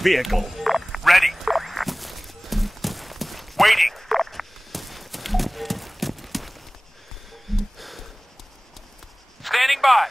vehicle. Ready. Waiting. Standing by.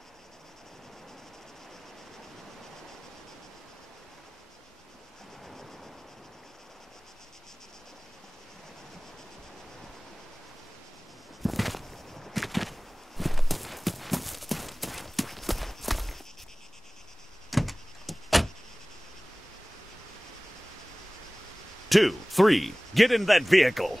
Two, three, get in that vehicle.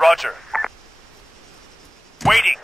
Roger. Waiting.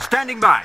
Standing by.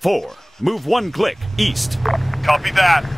Four, move one click east. Copy that.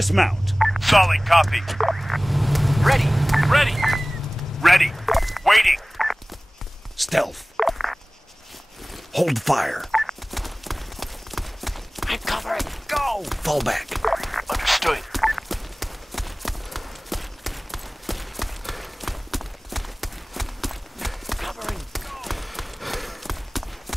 Dismount. Solid copy. Ready. Ready. Ready. Waiting. Stealth. Hold fire.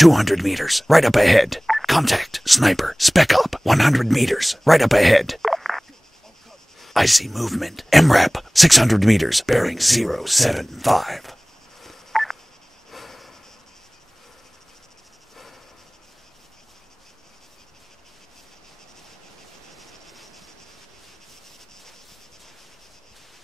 200 meters, right up ahead. Contact, sniper, spec up, 100 meters, right up ahead. I see movement. MRAP, 600 meters, bearing 075.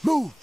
Move!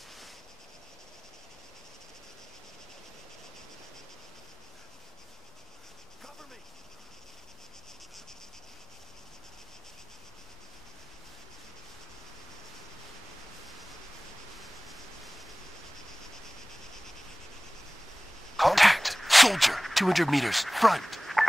200 meters, front.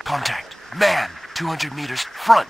Contact. Man, 200 meters, front.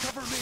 Cover me.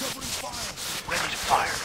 Covering fire. Ready to fire.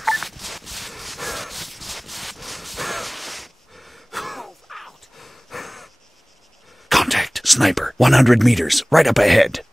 Contact. Sniper. 100 meters. Right up ahead.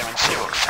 seven zero.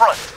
front.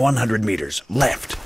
100 meters, left.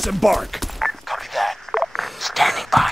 disembark. Copy that. Standing by.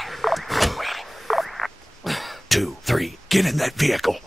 Waiting. Two, three, get in that vehicle.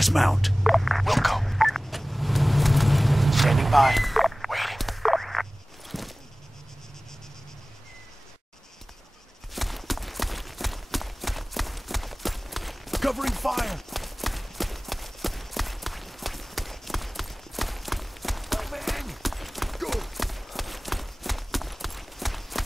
Dismount. We'll go. Standing by. Waiting. Covering fire. Moving. Go.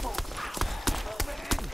Move out. Moving.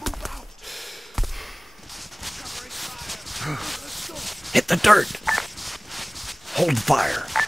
Move out. Covering fire. Let's go. Hit the dirt. Hold fire.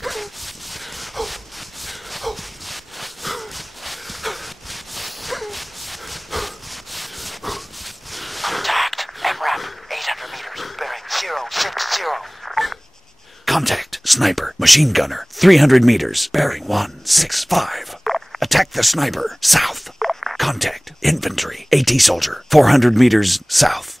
Machine gunner, 300 meters, bearing 165. Attack the sniper, south. Contact, infantry, AT soldier, 400 meters south.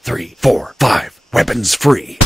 Three, four, five, weapons free.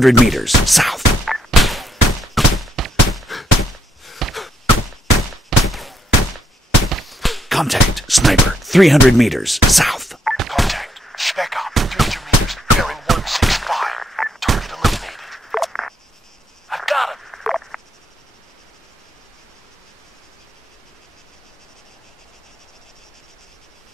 300 meters south. Contact, sniper, 300 meters south.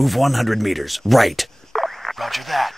Move 100 meters. Right. Roger that.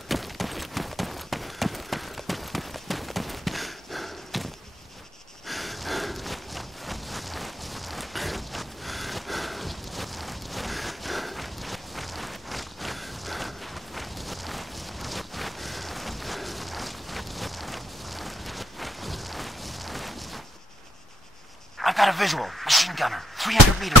visual. Machine gunner. 300 meters.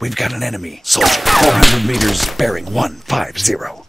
We've got an enemy. Soldier. 400 meters bearing 150.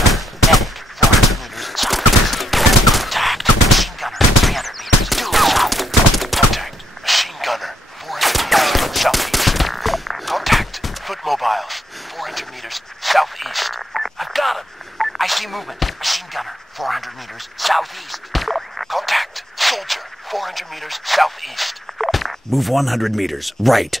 move 100 meters, right.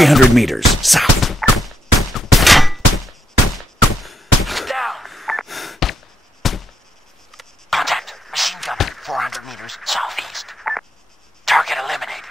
300 meters south. He's down. Contact. Machine gunner. 400 meters southeast. Target eliminated.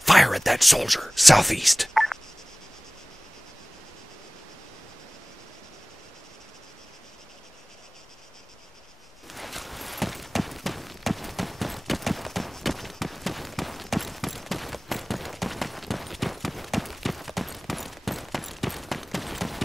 Fire at soldier southeast.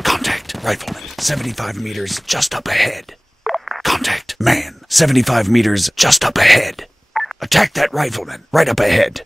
Contact, rifleman, 75 meters just up ahead. Contact, man, 75 meters just up ahead. Attack that rifleman, right up ahead.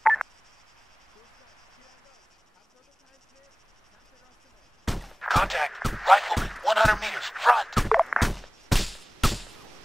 Contact. Rifleman. 100 meters. Front.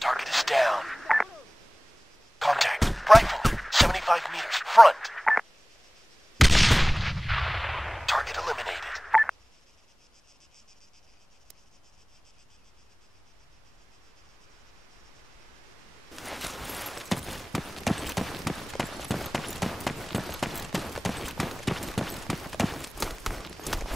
Target is down. Contact. Rifleman. 75 meters. Front. Target eliminated.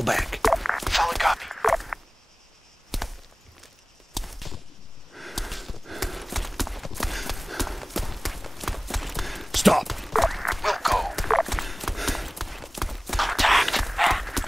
Fall back. Solid copy. Stop. We'll. Contact.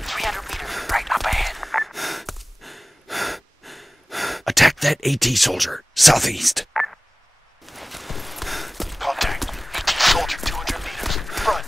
300 meters right up ahead. Attack that AT soldier southeast. Contact. AT soldier 200 meters. Front.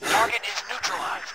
Target is neutralized.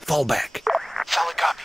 Fall back. Solid copy.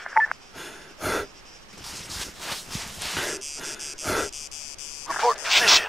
Report position.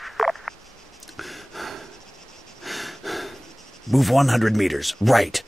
Move 100 meters right.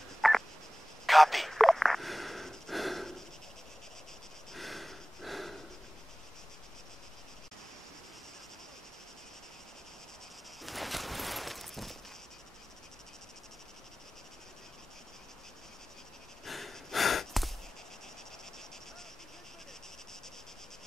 Copy.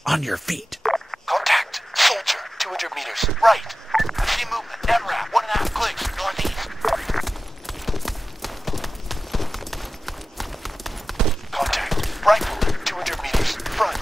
On your feet. Contact. Soldier. 200 meters. Right. I see movement. MRAP. One and a half clicks. Northeast. Contact. Rifle. 200 meters. Front.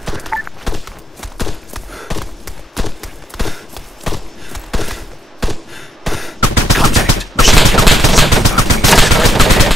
Contact. Machine gun. 75 meters right ahead.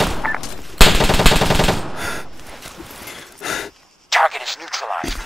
Target is neutralized.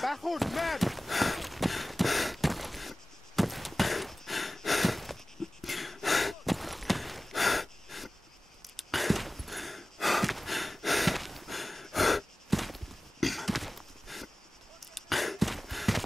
Backward, man!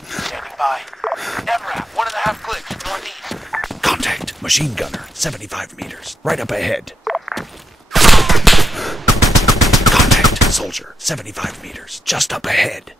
Standing by. MRAP. One and a half clicks. Northeast. Contact. Machine gunner. 75 meters right up ahead. Contact. Soldier. 75 meters just up ahead.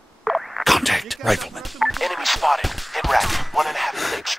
Contact. Rifleman. Enemy spotted. MRAP. One and a half clicks.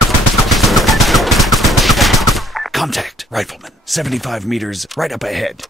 Contact. Rifleman. 75 meters right up ahead.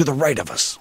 to the right of us.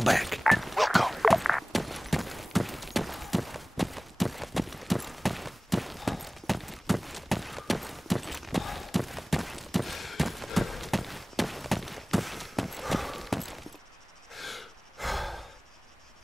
back. We'll go.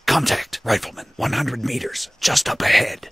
Contact, rifleman. 100 meters, just up ahead.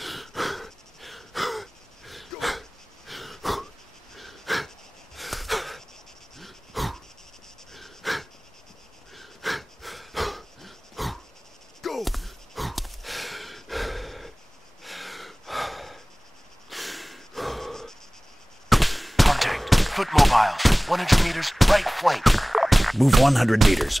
100 meters.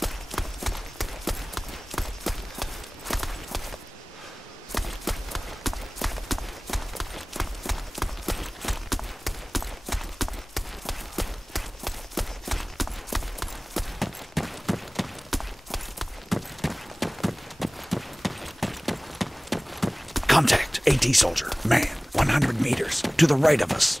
to the right of us.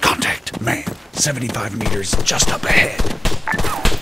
Contact, man. 75 meters just up ahead.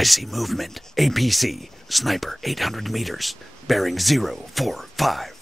I see movement. APC, sniper, 800 meters, bearing 045.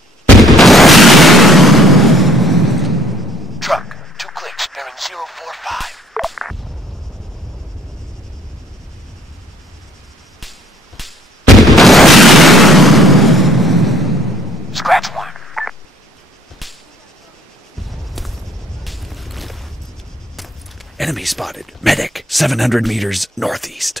700 meters northeast.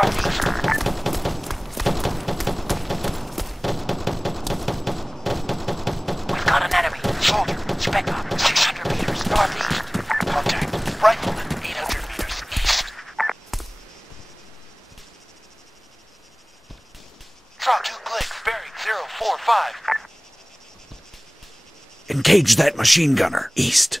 engage that machine gunner. East.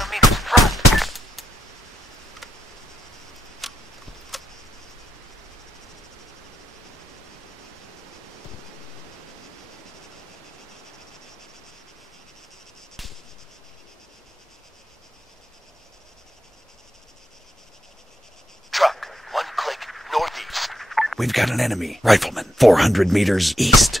enemy. riflemen, 400 meters east.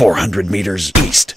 400 meters east.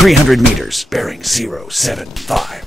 300 meters, bearing 075.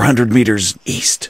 400 meters east.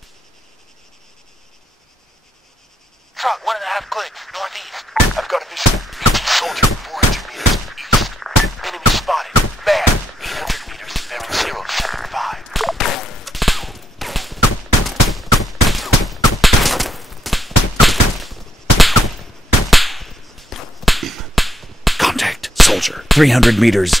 meters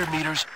100 meters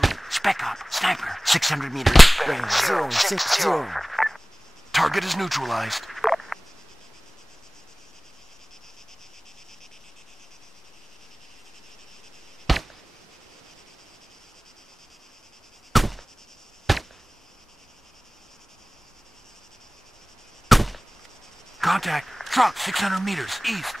Contact. Drop 600 meters east.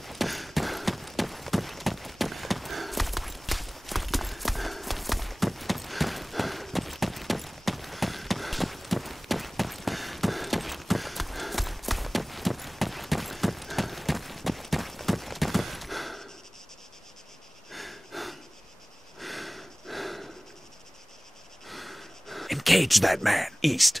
that man east.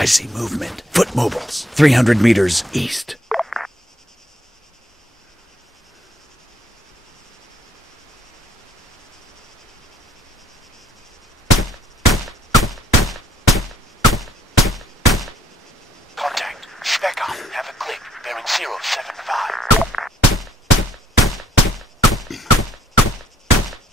I see movement. Foot mobiles. 300 meters east.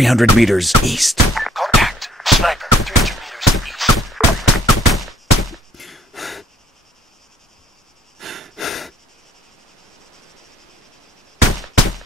300 meters east. Contact. Sniper, 300 meters east.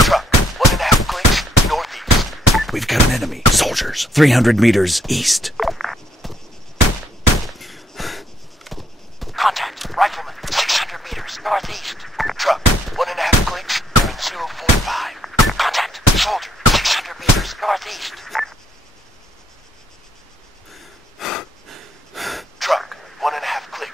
Truck, one and a half clicks northeast. We've got an enemy. Soldiers, 300 meters east.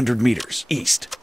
100 meters east.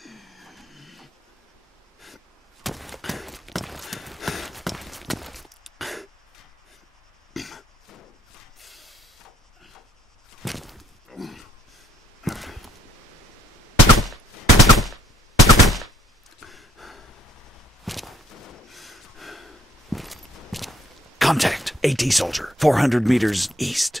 Contact. AT soldier. 400 meters east.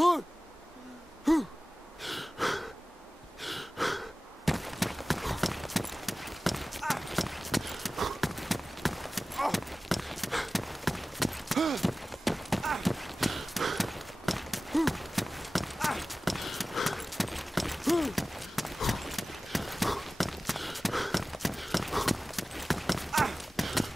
Contact.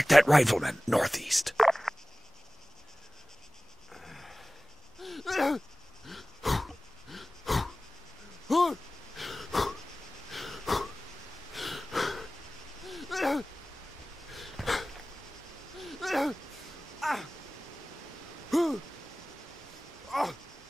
Attack that rifleman northeast.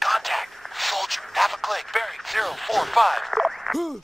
Contact. Soldier. Half a click. Bearing 045.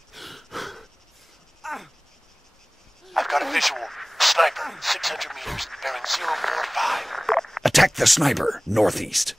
I've got a visual. Sniper. 600 meters. Bearing 045. Attack the sniper northeast.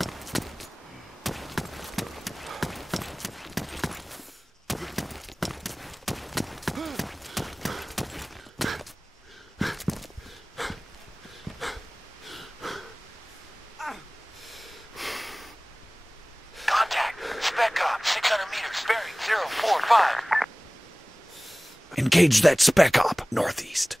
Cage that spec op northeast.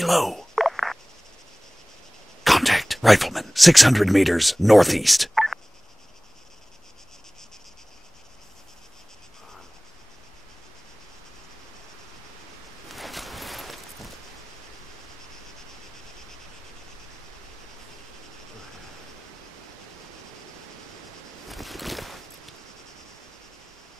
Stay low. Contact, rifleman, 600 meters northeast.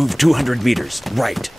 Move 200 meters, right.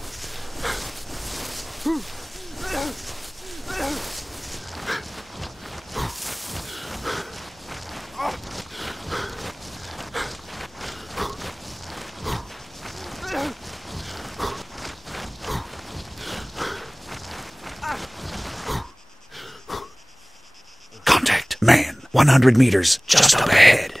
100 meters just up ahead.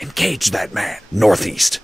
Engage that man. Northeast.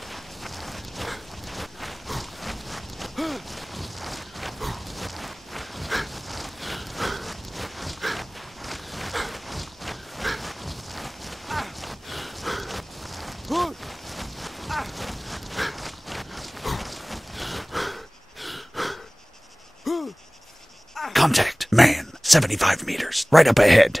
Contact. Man. 75 meters. Right up ahead.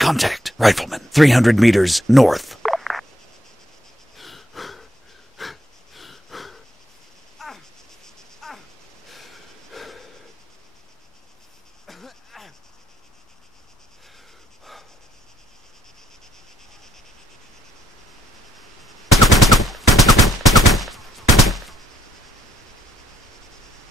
Contact. Rifleman. 300 meters north.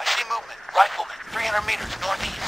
I see movement. Rifleman, 300 meters northeast.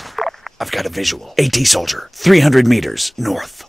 I've got a visual. AT soldier. 300 meters north.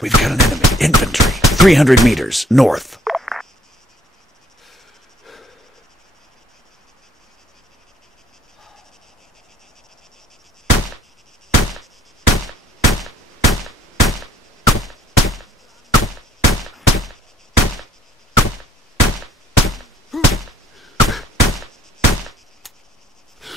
We've got an enemy. Infantry. 300 meters north.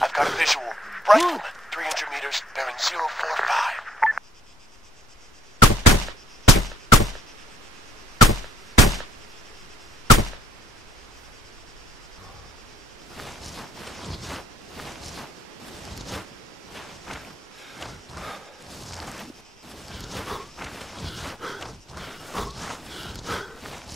I've got a visual. Rifleman, 300 meters, bearing 045.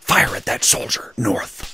Fire at that soldier north.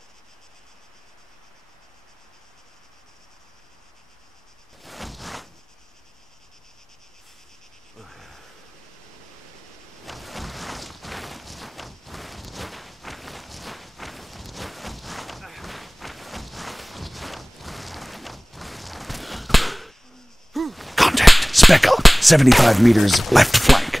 Spec 75 meters left flank.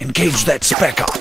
Engage that spec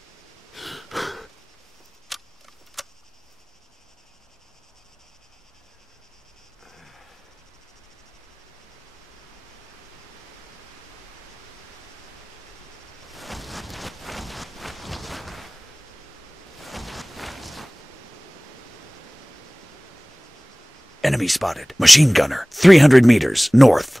Enemy spotted. Machine gunner. 300 meters north.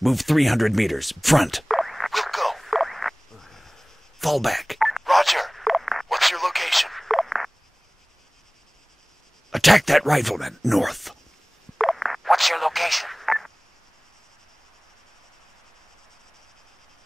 Move 300 meters. Front. We'll go. Fall back. Roger. What's your location? Attack that rifleman. North. What's your location?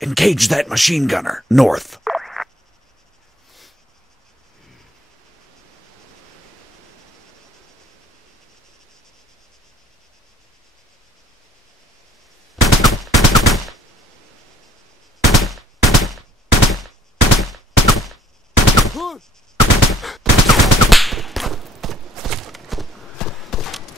Engage that machine gunner. North.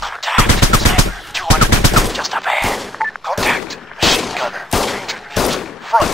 Contact. Sniper. 200 meters just up ahead. Contact. Machine gunner. 300 meters. Front.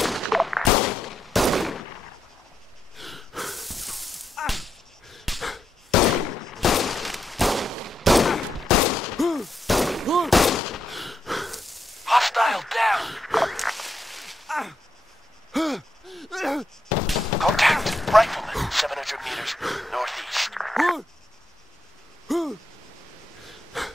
Hostile down. Contact. Rifleman. 700 meters northeast.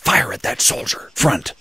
Fire at that soldier. Front.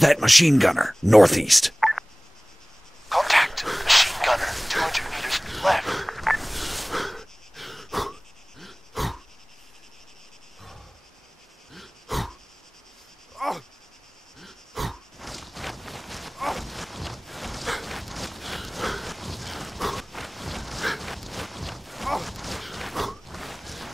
That machine gunner. Northeast. Contact. Machine gunner. 200 meters left.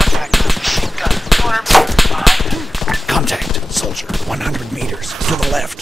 Contact. Machine gun. 200 meters behind. Contact. Soldier. 100 meters. To the left.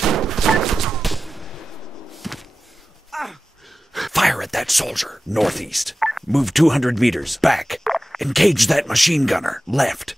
Fire at that soldier. Northeast. Move 200 meters. Back. Engage that machine gunner. Left.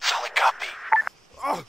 Solid copy.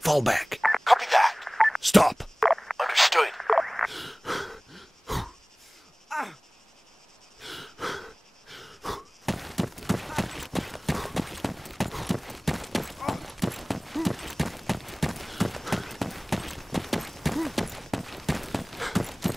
Fall back. Copy that. Stop. Understood.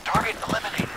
Target eliminated.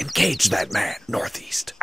Engage that man, northeast.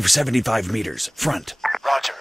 Move 75 meters, front. Roger.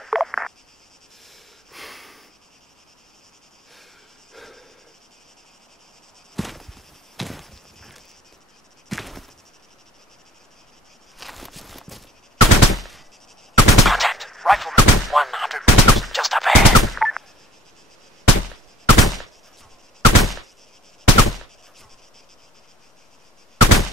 Contact! Rifleman, 100 meters just up ahead.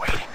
Waiting.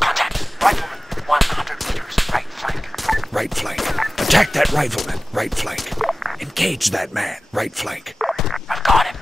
Contact! Rifleman, 100 meters right flank. Right flank. Attack that rifleman, right flank. Engage that man, right flank. I've got him.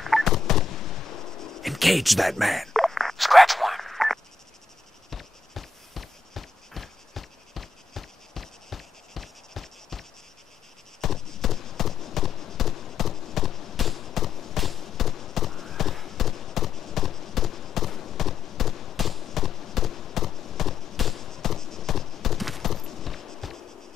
Engage that man.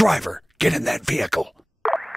Driver, get in that vehicle.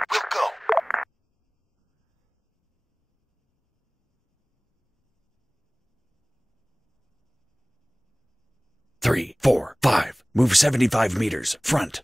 We'll go. Three, four, five. Move 75 meters, front.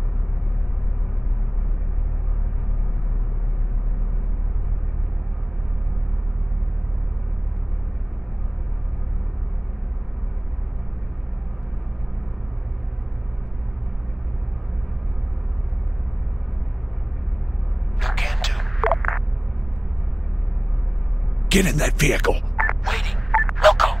Get in that vehicle. Waiting. Wilco.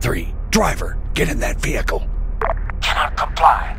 Three. Driver, get in that vehicle. Cannot comply.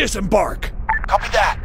Disembark. Copy that.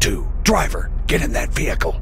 Two, driver, get in that vehicle.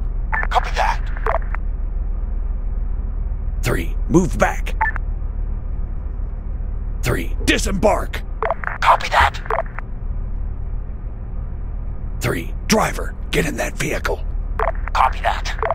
Copy that. Three, move back. Three, disembark. Copy that. Three, driver, get in that vehicle. Copy that.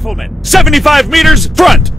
Rifleman, 75 meters, front.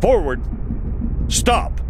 Forward. Stop.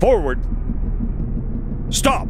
Forward. Stop.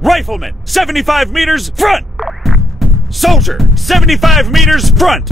Rifleman, 75 meters, front! Soldier, 75 meters, front!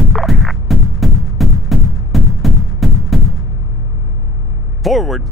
Forward.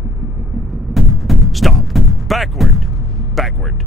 Stop. Backward. Backward.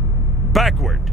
Backward.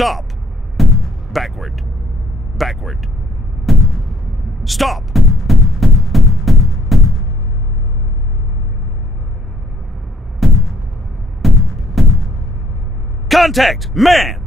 Stop. Backward. Backward. Stop. Contact! Man!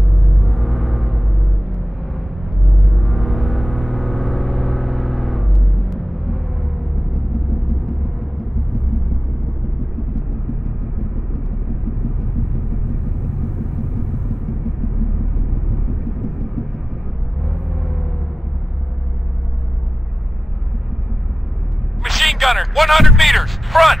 Machine gunner, 100 meters, front.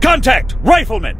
Contact! Rifleman!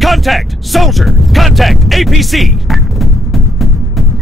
Contact! Soldier! Contact! APC!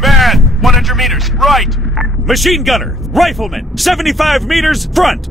Man, 100 meters, right. Machine gunner! Rifleman! 75 meters front!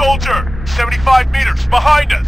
soldier! 75 meters behind us!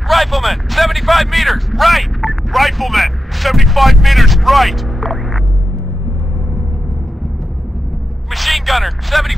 Rifleman, 75 meters, right! Rifleman! 75 meters right!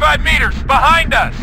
25 meters, behind us!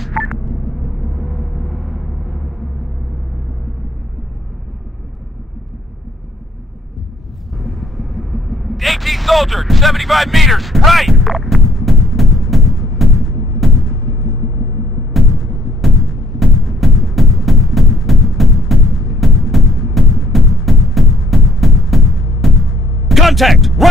AT soldier, 75 meters, right!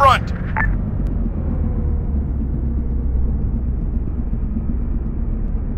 Front!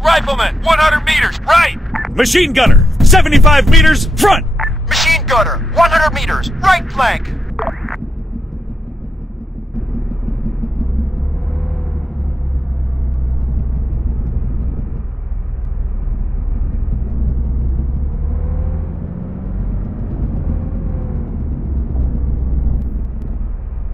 Rifleman, 100 meters, right! Machine gunner! 75 meters front! Machine gunner, 100 meters, right flank.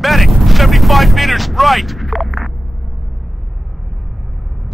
Medic! 75 meters right!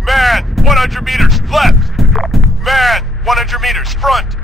Man! 100 meters left! Man! 100 meters front!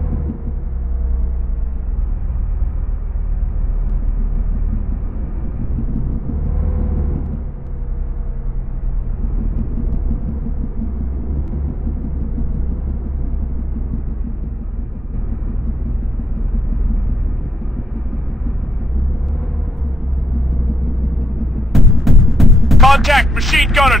Contact machine gunner!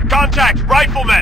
Contact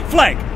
meters, right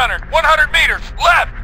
gunner, 100 meters, left!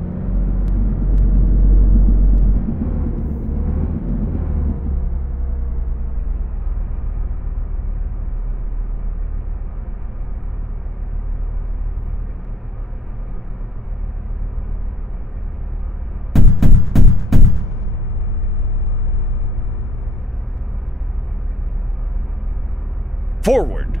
Forward.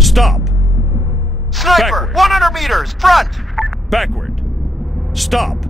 Stop. Sniper! Backward. 100 meters! Front! Backward. Stop.